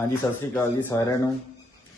ਹਾਂਜੀ, ਸਤਿ ਸ੍ਰੀ ਅਕਾਲ ਜੀ ਸਾਰਿਆਂ ਨੂੰ।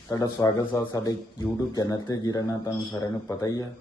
ਤੁਹਾਡਾ ਸਵਾਗਤ ਹੈ ਸਾਡੇ YouTube ਚੈਨਲ ਤੇ ਜਿਹੜਾ ਨਾ ਤੁਹਾਨੂੰ ਸਾਰਿਆਂ ਨੂੰ ਪਤਾ ਹੀ ਆ।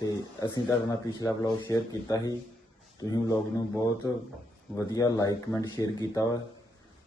ਤੇ ਅਸੀਂ ਤੁਹਾਡੇ ਨਾਲ ਪਿਛਲਾ ਵਲੌਗ ਸ਼ੇਅਰ ਕੀਤਾ ਸੀ। ਤੁਸੀਂ ਵਲੌਗ ਨੂੰ ਬਹੁਤ ਵਧੀਆ ਲਾਈਕ ਕਮੈਂਟ ਸ਼ੇਅਰ ਕੀਤਾ ਵਾ।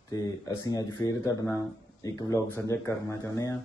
ਤੇ ਅਸੀਂ ਅੱਜ ਫੇਰ ਤੁਹਾਡੇ ਨਾਲ ਇੱਕ ਵਲੌਗ ਸਾਂਝਾ ਕਰਨਾ ਚਾਹੁੰਦੇ ਆ।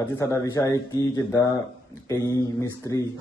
ਅੱਜ ਸਾਡਾ ਵਿਸ਼ਾ ਹੈ ਕਿ ਜਿੱਦਾਂ ਕਈ ਮਿਸਤਰੀ,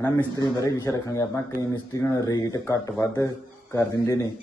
ਹਨਾ, ਮਿਸਤਰੀ ਬਾਰੇ ਵਿਸ਼ਾ ਰੱਖਾਂਗੇ ਆਪਾਂ। ਕਈ ਮਿਸਤਰੀ ਨੂੰ ਰੇਟ ਘੱਟ ਵੱਧ ਕਰ ਦਿੰਦੇ ਨੇ,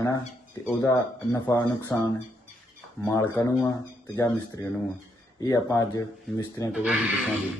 ਹਨਾ। ਤੇ ਉਹਦਾ ਨਫਾ, ਨੁਕਸਾਨ ਮਾਲਕਾਂ ਨੂੰ ਆ ਤੇ ਜਾਂ ਮਿਸਤਰੀਆਂ ਨੂੰ ਆ। ਇਹ ਆਪਾਂ ਅੱਜ ਮਿਸਤਰੀਆਂ ਕੋਲੋਂ ਹੀ ਪੁੱਛਾਂਗੇ।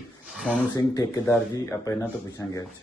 ਸੋਨੂ ਸਿੰਘ ਠੇਕੇਦਾਰ ਜੀ ਆਪਾਂ ਇਹਨਾਂ ਤੋਂ ਪੁੱਛਾਂਗੇ ਅੱਜ।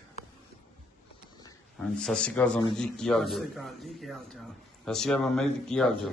ਹਾਂਜੀ ਸਤਿ ਸ਼੍ਰੀ ਅਕਾਲ ਸੋਨੂ ਜੀ ਕੀ ਹਾਲ ਜੀ ਸਤਿ ਜੀ ਕੀ ਹਾਲ ਚਾਲ? ਸਤਿ ਸ਼੍ਰੀ ਅਕਾਲ ਮੰਮੀ ਜੀ ਕੀ ਹਾਲ ਜੀ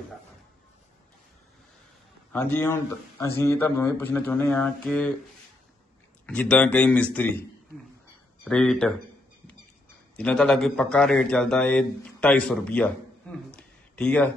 ਹਾਂਜੀ ਹੁਣ ਅਸੀਂ ਤੁਹਾਨੂੰ ਇਹ ਪੁੱਛਣਾ ਚਾਹੁੰਦੇ ਆ ਕਿ ਜਿੱਦਾਂ ਕਈ ਮਿਸਤਰੀ ਰੇਟ ਜਿੰਨਾ ਤੁਹਾਡਾ ਕੋਈ ਪੱਕਾ ਰੇਟ ਚੱਲਦਾ ਇਹ 250 ਰੁਪਿਆ ਠੀਕ ਆ?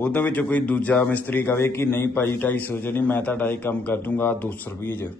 ਉਹਦੇ ਵਿੱਚ ਕੋਈ ਦੂਜਾ ਮਿਸਤਰੀ ਕਵੇ ਕਿ ਨਹੀਂ ਭਾਈ 250 ਚ ਨਹੀਂ ਮੈਂ ਤੁਹਾਡਾ ਇਹ ਕੰਮ ਕਰ ਦੂੰਗਾ 200 ਰੁਪਏ ਚ।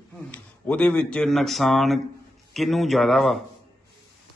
ਉਹਦੇ ਵਿੱਚ ਨੁਕਸਾਨ ਕਿਹਨੂੰ ਜ਼ਿਆਦਾ ਵਾ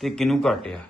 ਤੇ ਕਿਹਨੂੰ ਘੱਟ ਆ?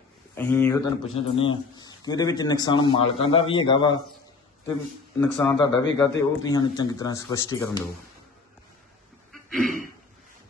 ਅਸੀਂ ਇਹੋ ਤੁਹਾਨੂੰ ਪੁੱਛਣਾ ਚਾਹੁੰਦੇ ਆ ਕਿ ਉਹਦੇ ਵਿੱਚ ਨੁਕਸਾਨ ਮਾਲਕਾਂ ਦਾ ਵੀ ਹੈਗਾ ਵਾ ਤੇ ਨੁਕਸਾਨ ਤੁਹਾਡਾ ਵੀ ਹੈਗਾ ਤੇ ਉਹ ਤੁਸੀਂ ਸਾਨੂੰ ਚੰਗੀ ਤਰ੍ਹਾਂ ਸਪਸ਼ਟੀਕਰਨ ਦਿਓ।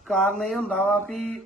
ਕਾਰਨ ਇਹ ਹੁੰਦਾ ਵਾ ਵੀ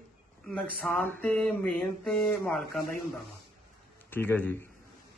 ਨੁਕਸਾਨ ਤੇ ਮੇਨ ਤੇ ਮਾਲਕਾਂ ਦਾ ਹੀ ਹੁੰਦਾ ਵਾ। ਠੀਕ ਹੈ ਜੀ।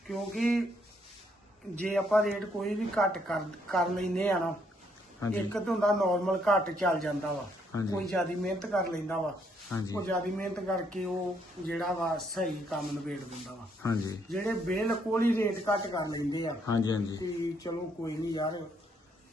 ਕਿਉਂਕਿ ਜੇ ਆਪਾਂ ਰੇਟ ਕੋਈ ਵੀ ਘੱਟ ਕਰ ਕਰ ਲੈਨੇ ਆ ਨਾ ਹਾਂਜੀ। ਇੱਕ ਤਾਂ ਹੁੰਦਾ ਨਾਰਮਲ ਘੱਟ ਚੱਲ ਜਾਂਦਾ ਵਾ। ਹਾਂਜੀ। ਕੋਈ ਜ਼ਿਆਦੀ ਮਿਹਨਤ ਕਰ ਲੈਂਦਾ ਵਾ। ਹਾਂਜੀ। ਉਹ ਜ਼ਿਆਦੀ ਮਿਹਨਤ ਕਰਕੇ ਉਹ ਜਿਹੜਾ ਵਾ ਸਹੀ ਕੰਮ ਨਿਬੇੜ ਦਿੰਦਾ ਵਾ। ਹਾਂਜੀ। ਜਿਹੜੇ ਬਿਲਕੁਲ ਹੀ ਰੇਟ ਘੱਟ ਕਰ ਲੈਂਦੇ ਆ ਹਾਂਜੀ ਹਾਂਜੀ। ਕਿ ਚਲੋ ਕੋਈ ਨਹੀਂ ਯਾਰ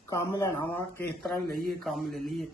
ਕੰਮ ਲੈਣਾ ਵਾ ਕਿਸ ਤਰ੍ਹਾਂ ਵੀ ਲਈਏ ਕੰਮ ਲੈ ਲਈਏ।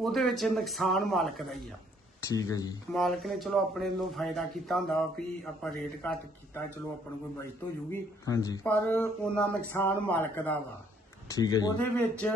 ਉਹਦੇ ਵਿੱਚ ਨੁਕਸਾਨ ਮਾਲਕ ਦਾ ਹੀ ਆ। ਠੀਕ ਹੈ ਜੀ। ਮਾਲਕ ਨੇ ਚਲੋ ਆਪਣੇ ਨੂੰ ਫਾਇਦਾ ਕੀਤਾ ਹੁੰਦਾ ਵਾ ਆਪਾਂ ਰੇਟ ਘੱਟ ਕੀਤਾ ਚਲੋ ਆਪਾਂ ਨੂੰ ਕੋਈ ਬਚਤ ਹੋ ਜੂਗੀ। ਹਾਂਜੀ। ਪਰ ਉਹਨਾਂ ਨੁਕਸਾਨ ਮਾਲਕ ਦਾ ਵਾ। ਠੀਕ ਹੈ ਜੀ। ਉਹਦੇ ਵਿੱਚ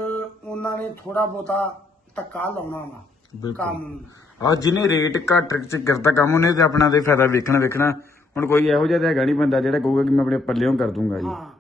ਉਹਨਾਂ ਨੇ ਥੋੜਾ ਬਹੁਤਾ ਧੱਕਾ ਲਾਉਣਾ ਵਾ। ਬਿਲਕੁਲ। ਕੰਮ ਨੂੰ। ਆ ਜਿਹਨੇ ਰੇਟ ਘੱਟ ਚ ਕਰਦਾ ਕੰਮ ਉਹਨੇ ਤੇ ਆਪਣਾ ਤੇ ਫਾਇਦਾ ਵੇਖਣਾ ਵੇਖਣਾ। ਹੁਣ ਕੋਈ ਇਹੋ ਜਿਹਾ ਤਾਂ ਹੈਗਾ ਨਹੀਂ ਬੰਦਾ ਜਿਹੜਾ ਕਹੂਗਾ ਕਿ ਮੈਂ ਆਪਣੇ ਪੱਲਿਓਂ ਕਰ ਦੂੰਗਾ ਜੀ। ਹਾਂ।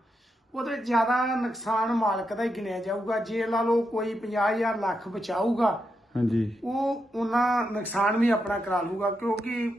ਉਹਦੇ ਜ਼ਿਆਦਾ ਨੁਕਸਾਨ ਮਾਲਕ ਦਾ ਹੀ ਗਿਣਿਆ ਜਾਊਗਾ। ਜੇ ਲਾ ਲਓ ਕੋਈ 50000 ਲੱਖ ਬਚਾਊਗਾ ਹਾਂਜੀ। ਉਹ ਉਹਨਾਂ ਨੁਕਸਾਨ ਵੀ ਆਪਣਾ ਕਰਾ ਲੂਗਾ ਕਿਉਂਕਿ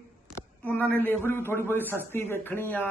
ਉਹਨਾਂ ਨੇ ਲੇਬਰ ਵੀ ਥੋੜੀ ਬਹੁਤੀ ਸਸਤੀ ਵੇਖਣੀ ਆ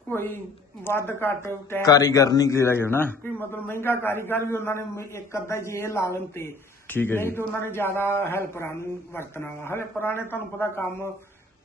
ਕੋਈ ਵੱਧ ਘੱਟ ਕਾਰੀਗਰ ਨਹੀਂ ਕਿਹੜਾ ਨਾ ਕੋਈ ਮਤਲਬ ਮਹਿੰਗਾ ਕਾਰੀਗਰ ਵੀ ਉਹਨਾਂ ਨੇ ਇੱਕ ਅੱਧਾ ਜੇ ਇਹ ਲਾ ਲੈਣ ਤੇ। ਠੀਕ ਹੈ ਨਹੀਂ ਜੀ। ਤੇ ਉਹਨਾਂ ਨੇ ਜ਼ਿਆਦਾ ਹੈਲਪਰਾਂ ਨੂੰ ਵਰਤਣਾ ਵਾ। ਹੈਲਪਰਾਂ ਨੇ ਤੁਹਾਨੂੰ ਪਤਾ ਕੰਮ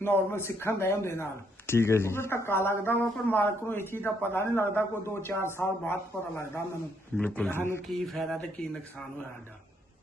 ਨਾਰਮਲ ਸਿੱਖਣ ਦੇ ਹੁੰਦੇ ਨਾਲ। ਠੀਕ ਹੈ ਜੀ। ਉਹਦੇ ਧੱਕਾ ਲੱਗਦਾ ਵਾ ਪਰ ਮਾਲਕ ਨੂੰ ਇਸ ਚੀਜ਼ ਦਾ ਪਤਾ ਨਹੀਂ ਲੱਗਦਾ ਕੋਈ 2-4 ਸਾਲ ਬਾਅਦ ਪਤਾ ਲੱਗਦਾ ਉਹਨਾਂ ਨੂੰ ਬਿਲਕੁਲ ਜੀ। ਸਾਨੂੰ ਕੀ ਫਾਇਦਾ ਤੇ ਕੀ ਨੁਕਸਾਨ ਹੋਇਆ ਸਾਡਾ।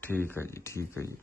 ਠੀਕ ਹੈ ਜੀ, ਠੀਕ ਹੈ ਜੀ।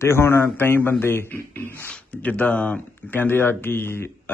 ਤੇ ਹੁਣ ਕਈ ਬੰਦੇ ਜਿੱਦਾਂ ਕਹਿੰਦੇ ਆ ਕਿ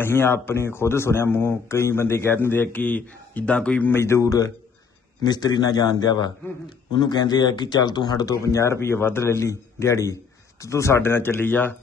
ਅਸੀਂ ਆਪਣੀ ਖੁਦ ਸੁਣਿਆ ਮੂੰਹ, ਕਈ ਬੰਦੇ ਕਹਿ ਦਿੰਦੇ ਆ ਕਿ ਜਿੱਦਾਂ ਕੋਈ ਮਜ਼ਦੂਰ ਮਿਸਤਰੀ ਨਾ ਜਾਣਦਿਆ ਵਾ, ਉਹਨੂੰ ਕਹਿੰਦੇ ਆ ਕਿ ਚੱਲ ਤੂੰ ਸਾਡੇ ਤੋਂ 50 ਰੁਪਏ ਵੱਧ ਲੈ ਲਈ ਦਿਹਾੜੀ, ਤੇ ਤੂੰ ਸਾਡੇ ਨਾਲ ਚੱਲੀ ਜਾ।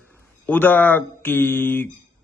ਉਹਦਾ ਕੀ,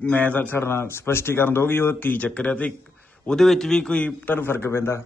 ਮੈਂ ਤਾਂ ਸਾਡੇ ਨਾਲ ਸਪਸ਼ਟੀਕਰਨ ਦੋਗੀ ਉਹ ਕੀ ਚੱਕਰ ਹੈ ਤੇ ਉਹਦੇ ਵਿੱਚ ਵੀ ਕੋਈ ਤੁਹਾਨੂੰ ਫ਼ਰਕ ਪੈਂਦਾ?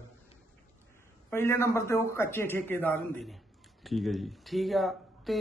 ਪਹਿਲੇ ਨੰਬਰ ਤੇ ਉਹ ਕੱਚੇ ਠੇਕੇਦਾਰ ਹੁੰਦੇ ਨੇ। ਠੀਕ ਹੈ ਜੀ। ਠੀਕ ਆ ਤੇ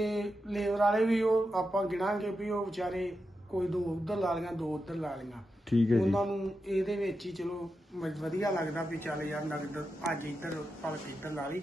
ਲੇਬਰ ਵਾਲੇ ਵੀ ਉਹ ਆਪਾਂ ਗਿਣਾਂਗੇ ਵੀ ਉਹ ਵਿਚਾਰੇ ਕੋਈ ਦੋ ਉਧਰ ਲਾ ਲੀਆਂ ਦੋ ਉਧਰ ਲਾ ਲੀਆਂ ਠੀਕ ਹੈ ਜੀ। ਉਹਨਾਂ ਨੂੰ ਇਹਦੇ ਵਿੱਚ ਹੀ ਚਲੋ ਮ- ਵਧੀਆ ਲੱਗਦਾ ਵੀ ਚੱਲ ਯਾਰ ਨਗਦ ਅੱਜ ਇੱਧਰ ਭਲਕ ਇੱਧਰ ਲਾ ਲਈ।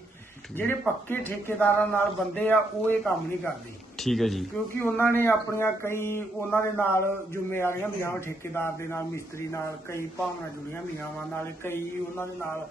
ਜਿਹੜੇ ਪੱਕੇ ਠੇਕੇਦਾਰਾਂ ਨਾਲ ਬੰਦੇ ਆ ਉਹ ਇਹ ਕੰਮ ਨਹੀਂ ਕਰਦੇ। ਠੀਕ ਹੈ ਜੀ। ਕਿਉਂਕਿ ਉਹਨਾਂ ਨੇ ਆਪਣੀਆਂ ਕਈ ਉਹਨਾਂ ਦੇ ਨਾਲ ਜ਼ਿੰਮੇਵਾਰੀਆਂ ਹੁੰਦੀਆਂ ਵਾ ਠੇਕੇਦਾਰ ਦੇ ਨਾਲ ਮਿਸਤਰੀ ਨਾਲ ਕਈ ਭਾਵਨਾ ਜੁੜੀਆਂ ਹੁੰਦੀਆਂ ਵਾ ਨਾਲੇ ਕਈ ਉਹਨਾਂ ਦੇ ਨਾਲ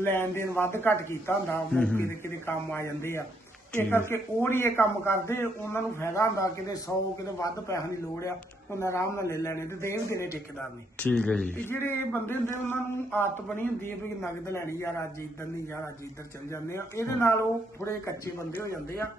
ਲੈਣ ਦੇਣ ਵੱਧ ਘੱਟ ਕੀਤਾ ਹੁੰਦਾ ਮੌਕੇ ਦੇ ਕਿਤੇ ਕੰਮ ਆ ਜਾਂਦੇ ਆ। ਇਹ ਕਰਕੇ ਉਹ ਨਹੀਂ ਇਹ ਕੰਮ ਕਰਦੇ ਉਹਨਾਂ ਨੂੰ ਫਾਇਦਾ ਹੁੰਦਾ ਕਿਤੇ 100 ਕਿਤੇ ਵੱਧ ਪੈਸਿਆਂ ਦੀ ਲੋੜ ਆ ਉਹਨਾਂ ਆਰਾਮ ਨਾਲ ਲੈ ਲੈਣੇ ਤੇ ਦੇ ਵੀ ਦੇਣੇ ਠੇਕੇਦਾਰ ਨੇ। ਠੀਕ ਹੈ ਜੀ। ਜਿਹੜੇ ਇਹ ਬੰਦੇ ਹੁੰਦੇ ਉਹਨਾਂ ਨੂੰ ਆਦਤ ਬਣੀ ਹੁੰਦੀ ਹੈ ਵੀ ਨਗਦ ਲੈਣੀ ਯਾਰ ਅੱਜ ਇੱਧਰ ਨਹੀਂ ਯਾਰ ਅੱਜ ਇੱਧਰ ਚੱਲ ਜਾਂਦੇ ਆ। ਇਹਦੇ ਨਾਲ ਉਹ ਥੋੜੇ ਕੱਚੇ ਬੰਦੇ ਹੋ ਜਾਂਦੇ ਆ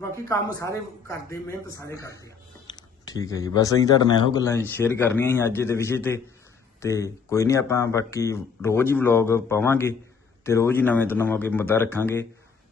ਬਾਕੀ ਕੰਮ ਸਾਰੇ ਕਰਦੇ ਮਿਹਨਤ ਸਾਰੇ ਕਰਦੇ ਆ। ਠੀਕ ਹੈ ਜੀ। ਬਸ ਅਸੀਂ ਤੁਹਾਡੇ ਨਾਲ ਇਹੋ ਗੱਲਾਂ ਸ਼ੇਅਰ ਕਰਨੀਆਂ ਸੀ ਅੱਜ ਦੇ ਵਿਸ਼ੇ ਤੇ। ਤੇ ਕੋਈ ਨਹੀਂ ਆਪਾਂ ਬਾਕੀ ਰੋਜ਼ ਹੀ ਵਲੌਗ ਪਾਵਾਂਗੇ ਤੇ ਰੋਜ਼ ਹੀ ਨਵੇਂ ਤੋਂ ਨਵਾਂ ਕੋਈ ਮੁੱਦਾ ਰੱਖਾਂਗੇ।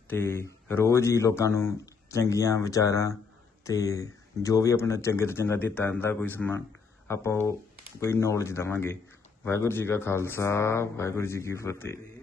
ਤੇ ਰੋਜ਼ ਹੀ ਲੋਕਾਂ ਨੂੰ ਚੰਗੀਆਂ ਵਿਚਾਰਾਂ ਤੇ ਜੋ ਵੀ ਆਪਣਾ ਚੰਗੇ ਤੋਂ ਚੰਗਾ ਦਿੱਤਾ ਜਾਂਦਾ ਕੋਈ ਸਮਾਨ ਆਪਾਂ ਉਹ ਕੋਈ ਨੌਲੇਜ ਦਵਾਂਗੇ। ਵਾਹਿਗੁਰੂ ਜੀ ਕਾ ਖਾਲਸਾ, ਵਾਹਿਗੁਰੂ ਜੀ ਕੀ ਫਤਿਹ।